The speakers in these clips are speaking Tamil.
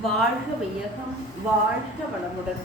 வாழ்க வையகம் வாழ்க வளமுடன்.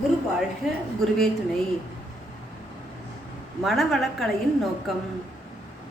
குரு வாழ்க குருவே துணை. மனவளக்கலையின் நோக்கம்.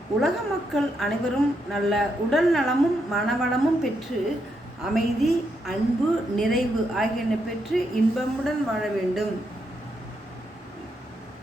உலக மக்கள் அனைவரும் நல்ல உடல் நலமும் மனவளமும் பெற்று அமைதி அன்பு நிறைவு ஆகியன பெற்று இன்பமுடன் வாழ வேண்டும்.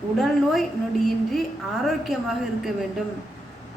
உடல் நோய் நொடியின்றி ஆரோக்கியமாக இருக்க வேண்டும்.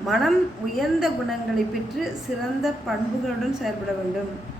மனம் உயர்ந்த குணங்களை பெற்று சிறந்த பண்புகளுடன் செயல்பட வேண்டும்.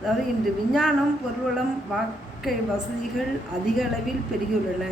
அதாவது இன்று விஞ்ஞானம் பொருள்வளம் வாழ்க்கை வசதிகள் அதிக அளவில் பெருகியுள்ளன.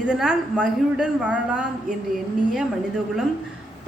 இதனால் மகிழ்வுடன் வாழலாம் என்று எண்ணிய மனிதகுலம்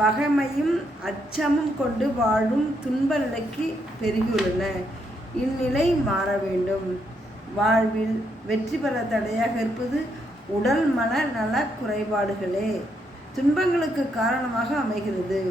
பகைமையும் அச்சமும் கொண்டு வாழும் துன்ப நிலைக்கு பெருகியுள்ளன. இந்நிலை மாற வேண்டும். வாழ்வில் வெற்றி பெற தடையாக இருப்பது உடல் மன நல குறைபாடுகளே. துன்பங்களுக்கு காரணமாக அமைகிறது.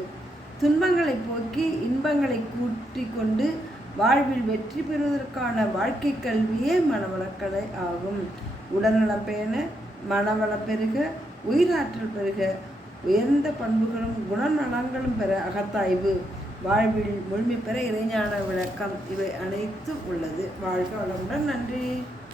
துன்பங்களை போக்கி இன்பங்களை கூட்டி கொண்டு வாழ்வில் வெற்றி பெறுவதற்கான வாழ்க்கை கல்வியே மனவளக்கலை ஆகும். உடல்நலம் பேண மனவளம் பெருக உயிராற்றல் பெருக உயர்ந்த பண்புகளும் குணநலங்களும் பெற அகத்தாய்வு. வாழ்வில் முழுமை பெற இறைஞான விளக்கம் இவை அனைத்தும் உள்ளது. வாழ்க வளமுடன். நன்றி.